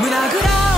胸ぐら